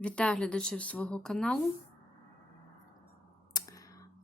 Вітаю глядачів свого каналу.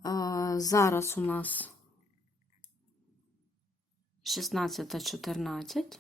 Е, Зараз у нас 16.14.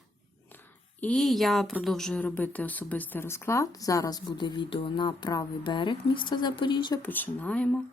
І я продовжую робити особистий розклад. Зараз буде відео на правий берег міста Запоріжжя. Починаємо.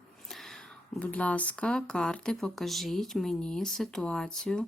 Будь ласка, карти, покажіть мені ситуацію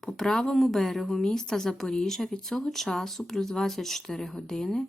по правому берегу міста Запоріжжя від цього часу плюс 24 години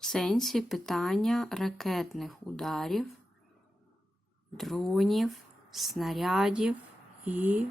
в сенсі питання ракетних ударів, дронів, снарядів і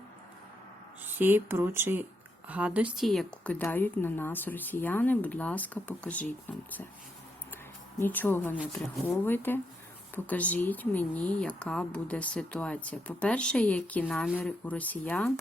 всієї прочої гадості, яку кидають на нас росіяни. Будь ласка, покажіть нам це. Нічого не приховуйте. Покажіть мені, яка буде ситуація. По-перше, які наміри у росіян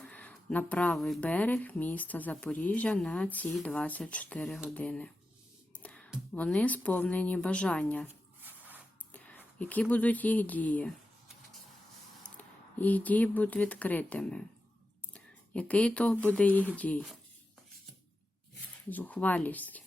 на правий берег міста Запоріжжя на ці 24 години. Вони сповнені бажання. Які будуть їх дії? Їх дії будуть відкритими. Який ітог буде їх дій? Зухвалість,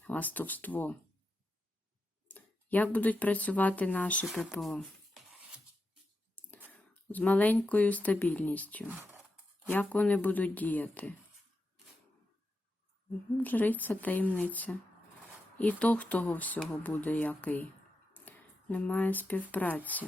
хвастовство. Як будуть працювати наші ППО? З маленькою стабільністю. Як вони будуть діяти? Жриця таємниця. І то, того всього буде який. Немає співпраці.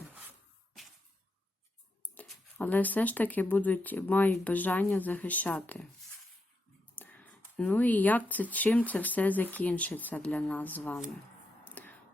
Але все ж таки будуть, мають бажання захищати. Ну і як це, чим це все закінчиться для нас з вами?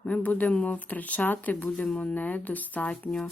Ми будемо втрачати, будемо недостатньо.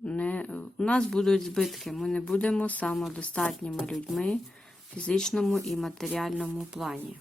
Не, У нас будуть збитки, ми не будемо самодостатніми людьми в фізичному і матеріальному плані.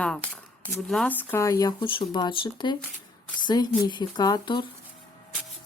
Так, будь ласка, я хочу бачити сигніфікатор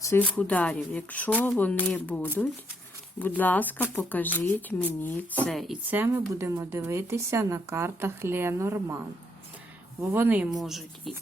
цих ударів. Якщо вони будуть, будь ласка, покажіть мені це. І це ми будемо дивитися на картах Ленорман. Бо вони можуть,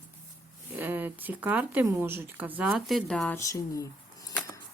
ці карти можуть казати да чи ні.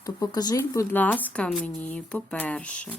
То покажіть, будь ласка, мені, по-перше,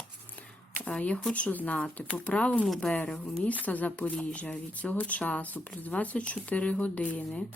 я хочу знати, по правому берегу міста Запоріжжя від цього часу, плюс 24 години.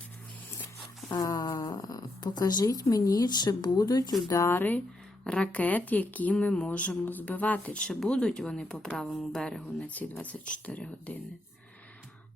Покажіть мені, чи будуть удари ракет, які ми можемо збивати. Чи будуть вони по правому берегу на ці 24 години?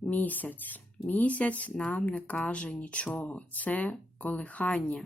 Місяць. Місяць нам не каже нічого. Це колихання.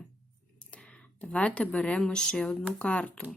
Давайте беремо ще одну карту.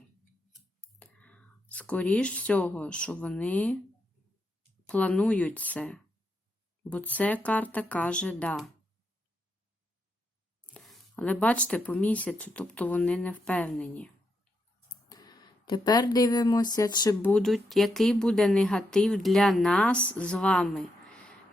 Скоріш всього, що вони планують це, бо це карта каже да. Але бачите, по місяцю, тобто вони не впевнені. Тепер дивимося, чи будуть, який буде негатив для нас з вами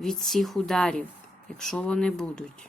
від цих ударів, якщо вони будуть.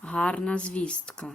Гарна звістка.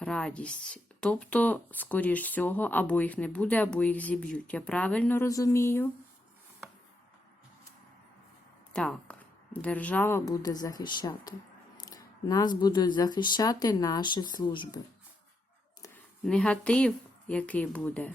Радість. Тобто, скоріш всього, або їх не буде, або їх зіб'ють. Я правильно розумію? Так, держава буде захищати. Нас будуть захищати наші служби. Негатив, який буде,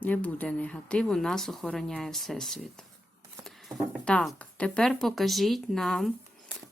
не буде негативу, нас охороняє Всесвіт. Так, тепер покажіть нам,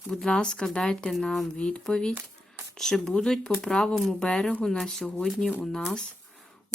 будь ласка, дайте нам відповідь. Чи будуть по правому берегу на сьогодні у нас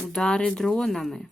удари дронами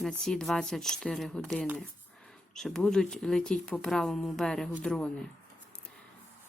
на ці 24 години? Чи будуть летіти по правому берегу дрони?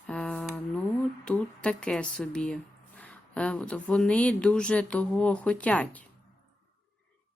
Е, ну, тут таке собі. Е, вони дуже того хотять.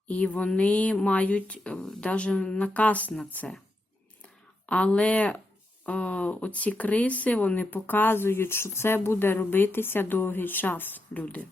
І вони мають навіть наказ на це. Але оці криси, вони показують, що це буде робитися довгий час, люди.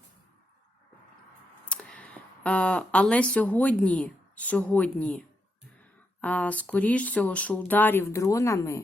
Але сьогодні, сьогодні, скоріш всього, що ударів дронами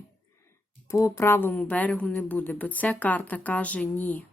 по правому берегу не буде, бо ця карта каже ні.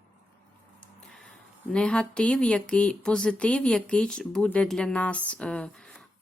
Негатив, який, позитив, який буде для нас е,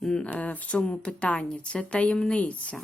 е, в цьому питанні, це таємниця.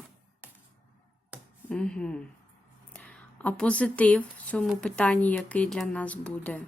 Угу. А позитив в цьому питанні, який для нас буде?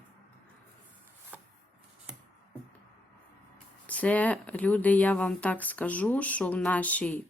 Це люди, я вам так скажу, що в нашій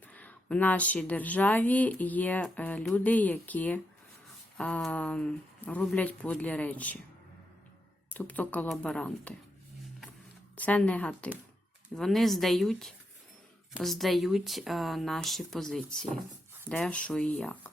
в нашій державі є е, люди, які е, роблять подлі речі, тобто колаборанти. Це негатив. Вони здають, здають е, наші позиції, де, що і як.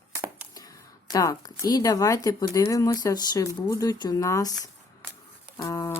Так, і давайте подивимося, чи будуть у нас. е,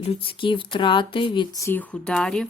людські втрати від цих ударів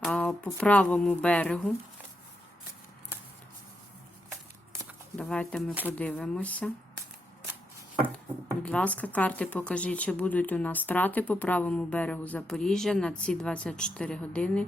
а, по правому берегу. Давайте ми подивимося. Будь ласка, карти покажіть, чи будуть у нас втрати по правому берегу Запоріжжя на ці 24 години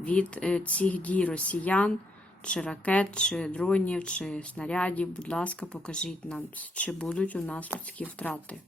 від е, цих дій росіян, чи ракет, чи дронів, чи снарядів. Будь ласка, покажіть нам, чи будуть у нас людські втрати.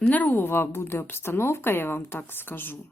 Нервова буде обстановка, я вам так скажу.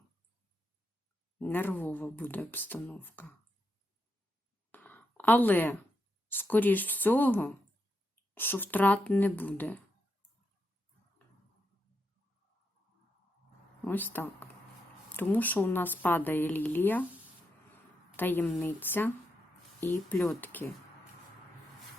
Нервова буде обстановка. Але, скоріш всього, що втрат не буде. Ось так. Тому що у нас падає лілія, таємниця і пльотки.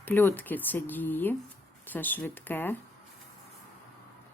Пльотки це дії, це швидке.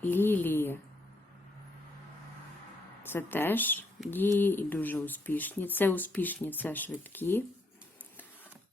Лілії. Це теж дії і дуже успішні. Це успішні, це швидкі.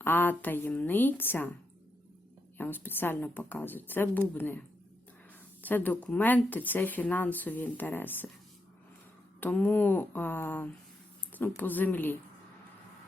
А таємниця, я вам спеціально показую, це бубни. Це документи, це фінансові інтереси. Тому ну, по землі.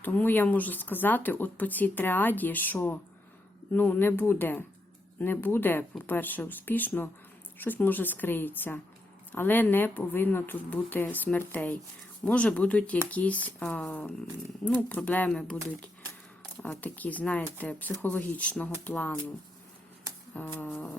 Тому я можу сказати, от по цій триаді, що ну, не буде, не буде, по-перше, успішно щось може скриється. Але не повинно тут бути смертей. Може, будуть якісь ну, проблеми, будуть такі, знаєте, психологічного плану.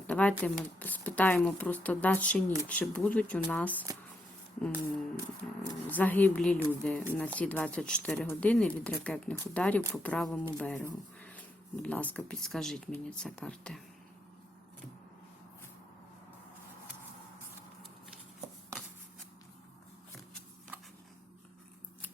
Давайте ми спитаємо просто да чи ні, чи будуть у нас загиблі люди на ці 24 години від ракетних ударів по правому берегу. Будь ласка, підскажіть мені це карти.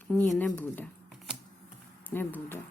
Ні, не буде. Не буде.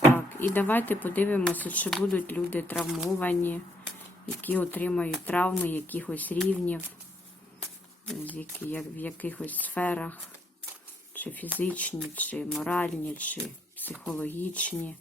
Так, і давайте подивимося, чи будуть люди травмовані, які отримають травми якихось рівнів, в якихось сферах, чи фізичні, чи моральні, чи психологічні.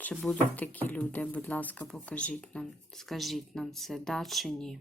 Чи будуть такі люди? Будь ласка, покажіть нам, скажіть нам це, да чи ні.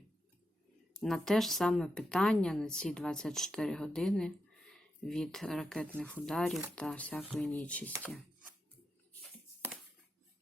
На те ж саме питання на ці 24 години від ракетних ударів та всякої нічисті.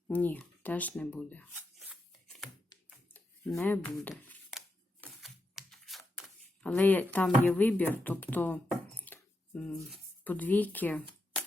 Ні, теж не буде. Не буде. Але там є вибір, тобто по двійки,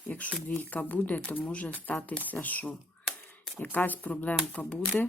якщо двійка буде, то може статися, що якась проблемка буде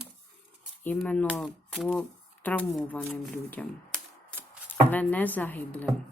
іменно по травмованим людям, але не загиблим.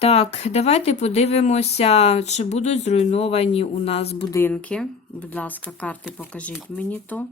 Так, давайте подивимося, чи будуть зруйновані у нас будинки. Будь ласка, карти покажіть мені то.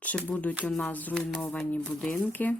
Чи будуть у нас зруйновані будинки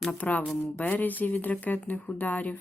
на правому березі від ракетних ударів.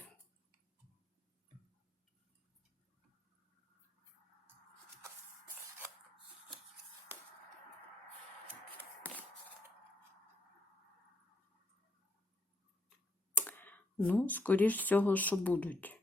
Ну, скоріш всього, що будуть.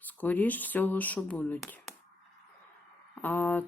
Скоріш всього, що будуть.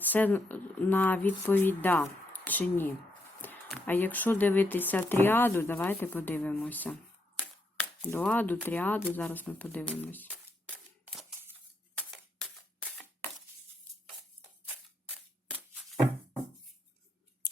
Це на відповідь да чи ні. А якщо дивитися тріаду, давайте подивимося. Дуаду, тріаду, зараз ми подивимось.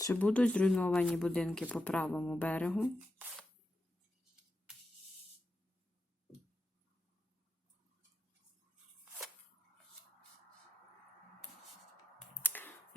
Чи будуть зруйновані будинки по правому берегу?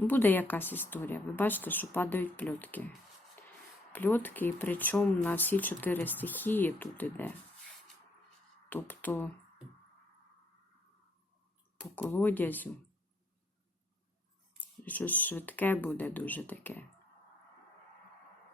Буде якась історія. Ви бачите, що падають плютки. перепльотки, і причому на всі чотири стихії тут іде. Тобто по колодязю. Щось швидке буде дуже таке.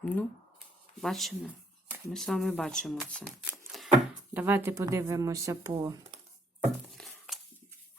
Ну, бачимо. Ми з вами бачимо це. Давайте подивимося по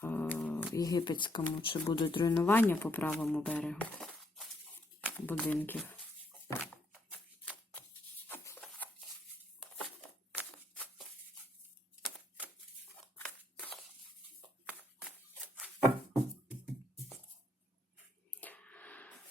е, єгипетському, чи будуть руйнування по правому берегу будинків.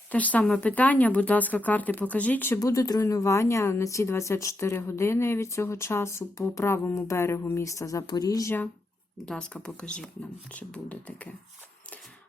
Те ж саме питання, будь ласка, карти покажіть, чи будуть руйнування на ці 24 години від цього часу по правому берегу міста Запоріжжя. Будь ласка, покажіть нам, чи буде таке.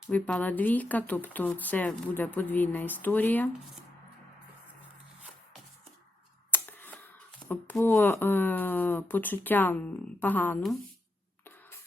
Випала двійка, тобто це буде подвійна історія. По е, почуттям погано.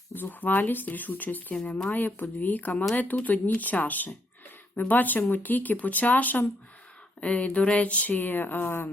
Зухвалість, рішучості немає, подвійка. Але тут одні чаші. Ми бачимо тільки по чашам. Е, До речі, е,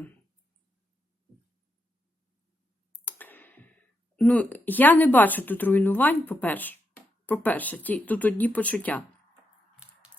ну, я не бачу тут руйнувань, по-перше. По-перше, тут одні почуття.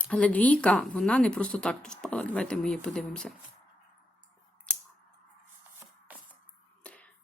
Але двійка, вона не просто так тут впала. Давайте ми її подивимося.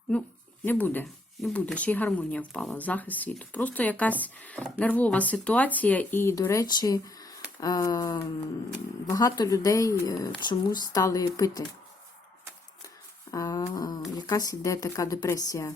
Ну, не буде. Не буде. Ще й гармонія впала, захист світу. Просто якась нервова ситуація, і, до речі, е, багато людей е, чомусь стали пити. Е, Якась іде така депресія.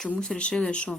Чомусь вирішили, що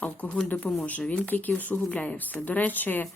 алкоголь допоможе. Він тільки усугубляє все. До речі,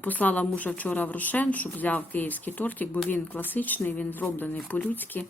послала мужа вчора в Рошен, щоб взяв київський тортик, бо він класичний, він зроблений по-людськи.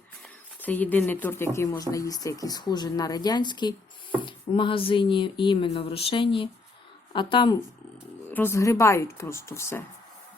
Це єдиний торт, який можна їсти, який схожий на радянський в магазині, і іменно в Рошені. А там розгрибають просто все.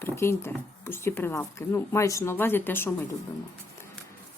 Прикиньте, пусті прилавки. Ну, маючи на увазі те, що ми любимо.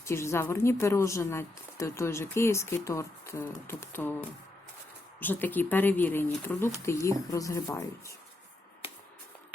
Ті ж заварні пирожина, той, же київський торт, е, тобто вже такі перевірені продукти, їх розгрибають.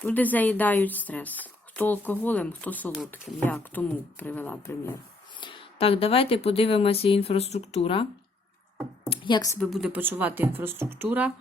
Люди заїдають стрес. Хто алкоголем, хто солодким. Я к тому привела примір. Так, давайте подивимося інфраструктура. Як себе буде почувати інфраструктура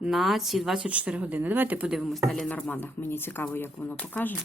на ці 24 години? Давайте подивимось на Ленорманах. Мені цікаво, як воно покаже.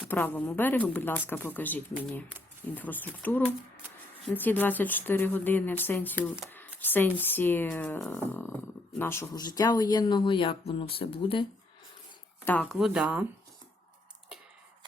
По правому берегу, будь ласка, покажіть мені інфраструктуру на ці 24 години в сенсі, в сенсі е, нашого життя воєнного, як воно все буде. Так, вода,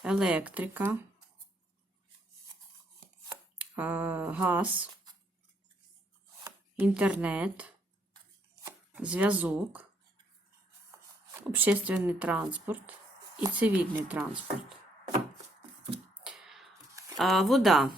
електрика, е, газ, інтернет, зв'язок, общественний транспорт і цивільний транспорт. А, Вода.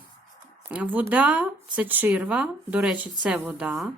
Вода це чирва. До речі, це вода.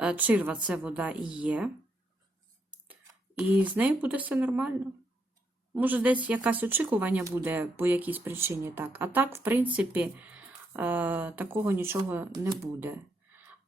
Е, Чирва це вода і є. І з нею буде все нормально. Може, десь якесь очікування буде по якійсь причині так. А так, в принципі, е, такого нічого не буде.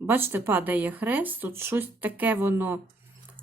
Бачите, падає хрест, тут щось таке воно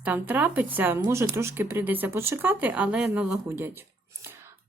там трапиться. Може, трошки прийдеться почекати, але налагодять.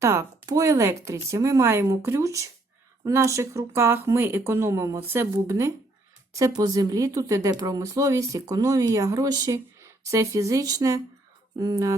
Так, по електриці ми маємо ключ в наших руках. Ми економимо це бубни, це по землі. Тут іде промисловість, економія, гроші, все фізичне.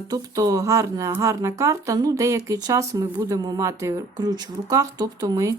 Тобто гарна, гарна карта. Ну, деякий час ми будемо мати ключ в руках, тобто ми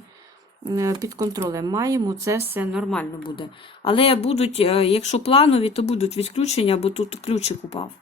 під контролем маємо, це все нормально буде. Але будуть, е, якщо планові, то будуть відключення, бо тут ключик упав.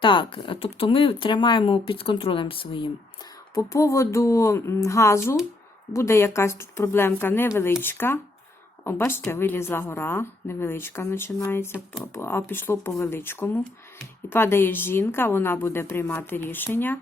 Так, тобто ми тримаємо під контролем своїм. По поводу газу буде якась тут проблемка невеличка. О, бачите, вилізла гора, невеличка починається, а пішло по величкому. І падає жінка, вона буде приймати рішення.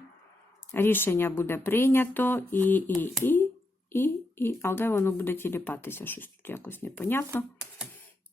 Рішення буде прийнято, і, і, і, і, і, але воно буде тіліпатися, щось тут якось непонятно.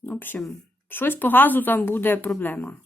В общем, щось по газу там буде проблема.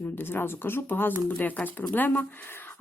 Люди, зразу кажу, по газу буде якась проблема.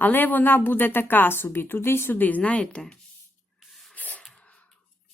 Але вона буде така собі, туди-сюди, знаєте.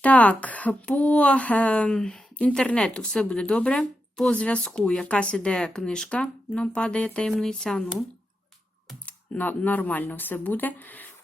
Так, по е, інтернету все буде добре. По зв'язку якась іде книжка, нам падає таємниця. Ну, нормально все буде.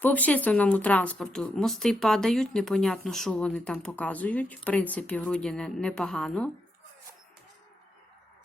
По общественному транспорту мости падають, непонятно, що вони там показують. В принципі, вроді не, непогано.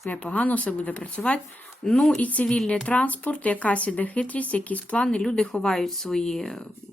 Непогано все буде працювати. Ну і цивільний транспорт, якась іде хитрість, якісь плани. Люди ховають свої,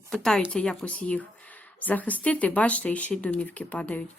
питаються якось їх захистити. Бачите, і ще й домівки падають.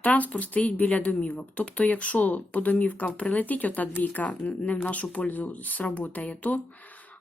Транспорт стоїть біля домівок. Тобто, якщо по домівкам прилетить ота двійка, не в нашу пользу сработає, то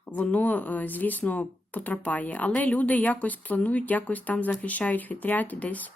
воно, е, звісно, потрапає. Але люди якось планують, якось там захищають, хитрять, десь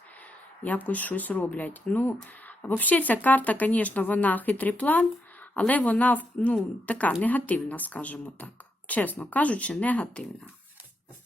якось щось роблять. Ну, взагалі, ця карта, звісно, вона хитрий план, але вона ну, така негативна, скажімо так. Чесно кажучи, негативна.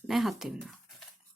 Негативна.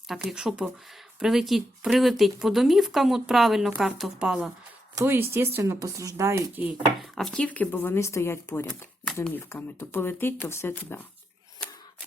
Так, якщо по, прилетіть, прилетить по домівкам, от правильно карта впала, то, звісно, постраждають і автівки, бо вони стоять поряд з домівками. То полетить, то все туди.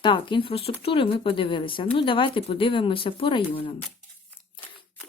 Так, інфраструктури ми подивилися. Ну, давайте подивимося по районам.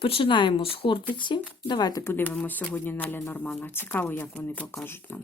Починаємо з Хортиці. Давайте подивимося сьогодні на Ленормана. Цікаво, як вони покажуть нам.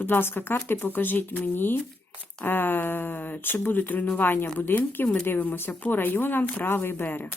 Будь ласка, карти, покажіть мені, е, чи будуть руйнування будинків. Ми дивимося по районам правий берег.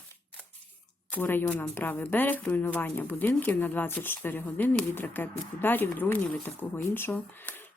По районам правий берег, руйнування будинків на 24 години від ракетних ударів, дронів і такого іншого,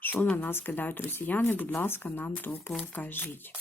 що на нас кидають росіяни. Будь ласка, нам то покажіть.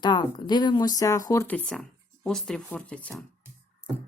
Так, дивимося Хортиця. Острів Хортиця.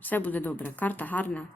Все буде добре. Карта гарна.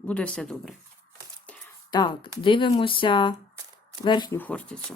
Буде все добре. Так, дивимося верхню Хортицю.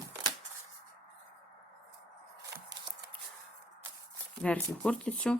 Верхню Хортицю.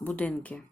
Будинки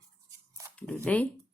людей.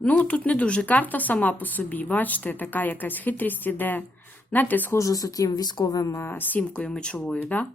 Ну, тут не дуже карта сама по собі, бачите, така якась хитрість іде. Знаєте, схоже з тим військовим е, сімкою мечовою, да?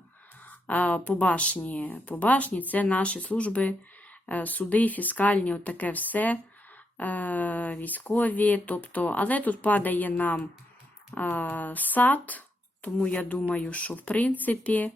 По башні. По башні це наші служби, суди, фіскальні, от таке все е, військові. Тобто, але тут падає нам е, сад, тому я думаю, що в принципі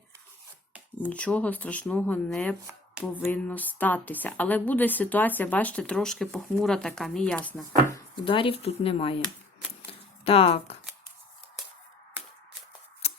нічого страшного не повинно статися. Але буде ситуація, бачите, трошки похмура така, неясна. Ударів тут немає. Так.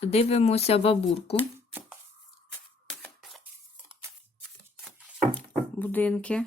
Дивимося бабурку. Будинки,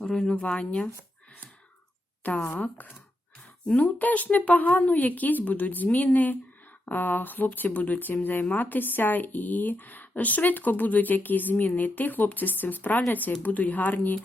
руйнування. Так. Ну, теж непогано, якісь будуть зміни. Хлопці будуть цим займатися і швидко будуть якісь зміни йти. Хлопці з цим справляться і будуть гарні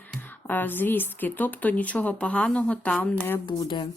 звістки. Тобто нічого поганого там не буде.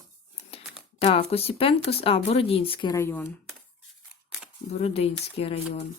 Так, Осіпенко, а, Бородінський район. Бородинський район.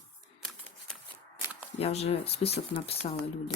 Я вже список написала, люди.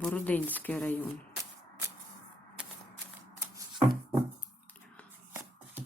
Бородинський район.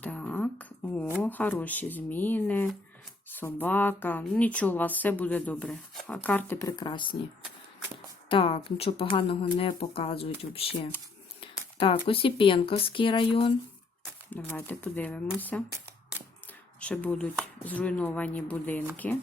Так, о, хороші зміни. Собака. Ну, Нічого, у вас все буде добре. А карти прекрасні. Так, нічого поганого не показують взагалі. Так, Осіпенковський район. Давайте подивимося. Ще будуть зруйновані будинки.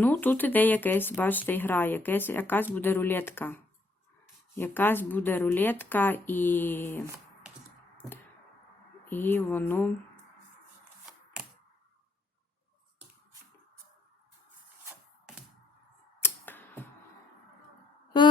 Ну, тут іде якась, бачите, гра, якась, якась буде рулетка. Якась буде рулетка і. І воно.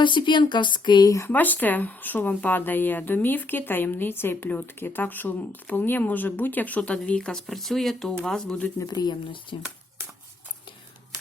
Сіп'янковський. Бачите, що вам падає? Домівки, таємниця і пльотки. Так що, вполне може бути, якщо та двійка спрацює, то у вас будуть неприємності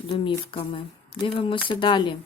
домівками. Дивимося далі.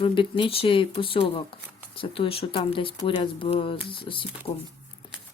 Робітничий посілок. Це той, що там десь поряд з, осіпком.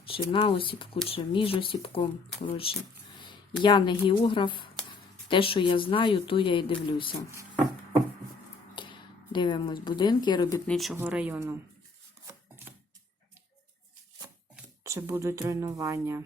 Чи на осіпку, чи між осіпком. Коротше, я не географ. Те, що я знаю, то я і дивлюся. Дивимось будинки робітничого району. Чи будуть руйнування?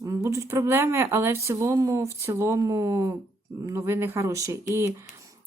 Будуть проблеми, але в цілому, в цілому новини хороші. І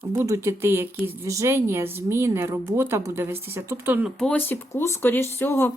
будуть іти якісь движення, зміни, робота буде вестися. Тобто, ну, по осіпку, скоріш всього,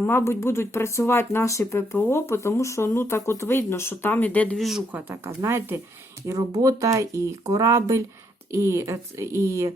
мабуть, будуть працювати наші ППО, тому що ну, так от видно, що там іде двіжуха така, знаєте, і робота, і корабель, і, е, і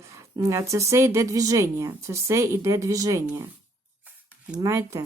це все йде движення. Це все йде. Понимаєте?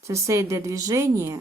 Це все йде движення.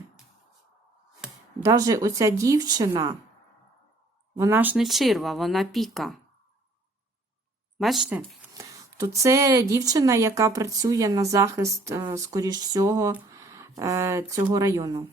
Даже оця дівчина, вона ж не чирва, вона піка. Бачите? То це дівчина, яка працює на захист, е, скоріш всього, е, цього району.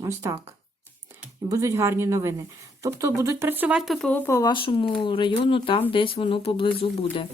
Ось так. І будуть гарні новини. Тобто будуть працювати ППО по вашому району, там десь воно поблизу буде.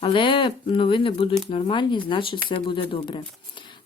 Але новини будуть нормальні, значить все буде добре.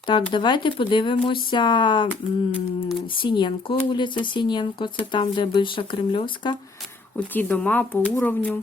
Так, давайте подивимося Сінєнко, вулиця Сінєнко, це там, де бивша Кремльовська. Оті дома по уровню.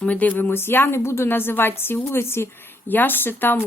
Ми дивимось. Я не буду називати ці вулиці. Я ще там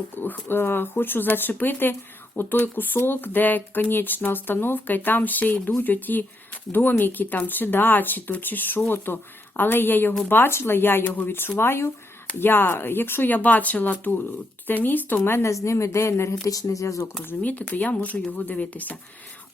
е, хочу зачепити отой кусок, де конечна остановка, і там ще йдуть оті домики, там, чи дачі, то, чи що то. Але я його бачила, я його відчуваю. Я, Якщо я бачила ту, те місто, у мене з ним іде енергетичний зв'язок, розумієте, то я можу його дивитися.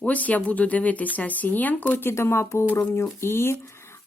Ось я буду дивитися Сінєнко, ті дома по уровню, і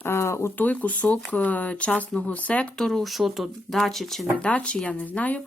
е, отой кусок е, частного сектору, що то дачі чи не дачі, я не знаю.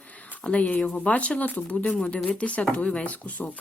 Але я його бачила, то будемо дивитися той весь кусок.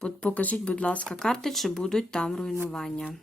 От Покажіть, будь ласка, карти, чи будуть там руйнування.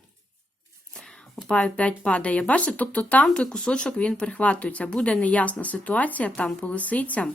Опа, опять падає. Бачите, тобто там той кусочок він прихватується. Буде неясна ситуація там по лисицям,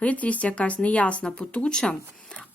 хитрість якась неясна потуча,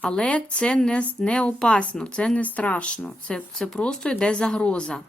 але це не, не опасно, це не страшно. Це, це просто йде загроза.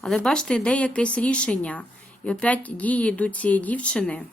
Але бачите, йде якесь рішення. І опять дії йдуть цієї дівчини.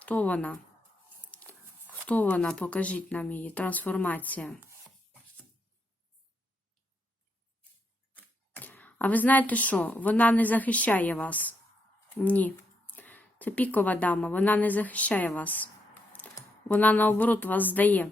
Хто вона? Хто вона? Покажіть нам її. Трансформація. А ви знаєте що? Вона не захищає вас. Ні. Це пікова дама, вона не захищає вас. Вона, наоборот, вас здає.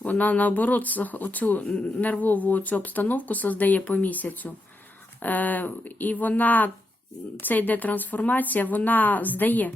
Вона, наоборот, оцю нервову цю обстановку создає по місяцю. Е, І вона, це йде трансформація, вона здає.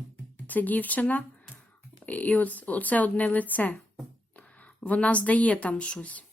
Це дівчина. І оце одне лице. Вона здає там щось.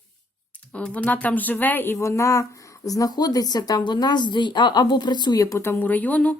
Вона там живе і вона знаходиться там, вона здає, або працює по тому району.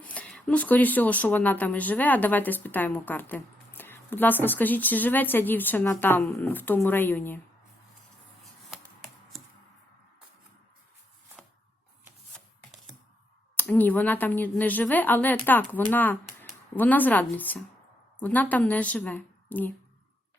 Ну, скоріше всього, що вона там і живе. А давайте спитаємо карти. Будь ласка, скажіть, чи живе ця дівчина там, в тому районі? Ні, вона там не живе, але так, вона, вона зрадниця. Вона там не живе. Ні.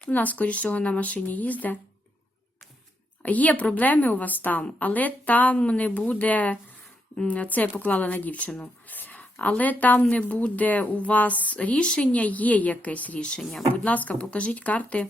Вона, скоріше всього, на машині їздить. Є проблеми у вас там, але там не буде. Це я поклала на дівчину. Але там не буде у вас рішення, є якесь рішення. Будь ласка, покажіть карти.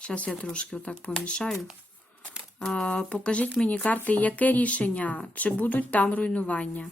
Зараз я трошки отак помішаю. Покажіть мені карти, яке рішення? Чи будуть там руйнування?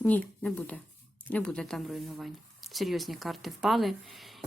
Ні, не буде. Не буде там руйнувань. Серйозні карти впали.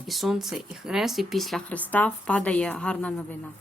І сонце, і хрест, і після хреста впадає гарна новина.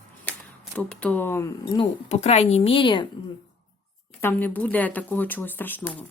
Тобто, ну, по крайній мірі, там не буде такого чогось страшного.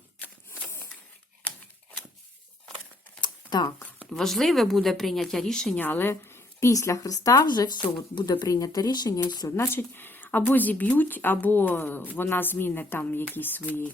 Так, важливе буде прийняття рішення, але після Христа вже все, от буде прийнято рішення і все. Значить, або зіб'ють, або вона зміни там якісь свої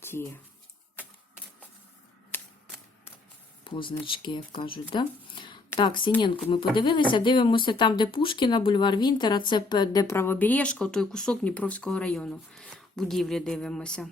ті позначки, як кажуть, да? Так, Сіненко ми подивилися. Дивимося там, де Пушкіна, бульвар Вінтера, це де правобережка, той кусок Дніпровського району. Будівлі дивимося.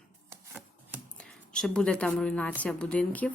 Чи буде там руйнація будинків?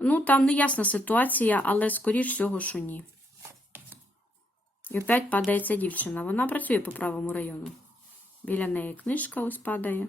Ну, там не ясна ситуація, але скоріш всього, що ні. І опять падає ця дівчина. Вона працює по правому району. Біля неї книжка ось падає.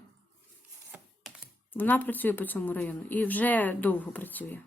Вона працює по цьому району і вже довго працює.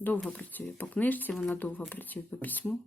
Довго працює. По книжці вона довго працює по письму.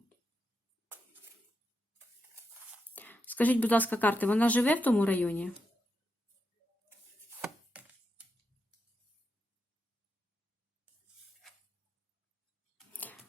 Скажіть, будь ласка, карти, вона живе в тому районі?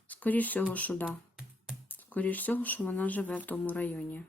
Скоріше всього, що да. Скоріш всього, що вона живе в тому районі.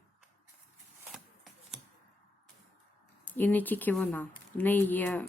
І не тільки вона. В неї є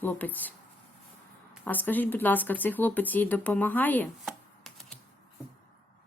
хлопець. А скажіть, будь ласка, цей хлопець їй допомагає?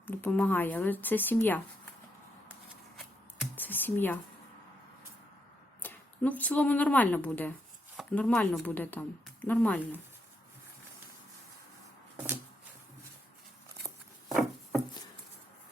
Допомагає, але це сім'я. Це сім'я. Ну, в цілому нормально буде. Нормально буде там. Нормально.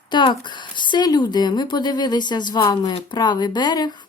Так, все, люди. Ми подивилися з вами правий берег.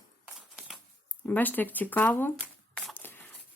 Бачите, як цікаво.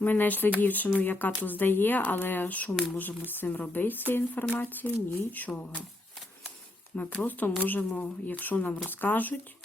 Ми знайшли дівчину, яка тут здає, але що ми можемо з цим робити, з цією інформацією? Нічого. Ми просто можемо, якщо нам розкажуть,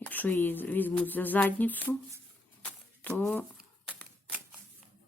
якщо її візьмуть за задницю, то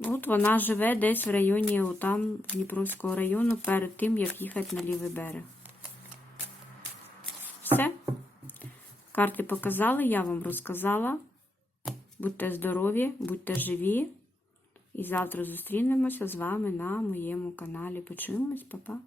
от вона живе десь в районі отам Дніпровського району перед тим, як їхати на лівий берег. Все. Карти показали, я вам розказала. Будьте здорові, будьте живі. І завтра зустрінемося з вами на моєму каналі. Почуємось, па-па.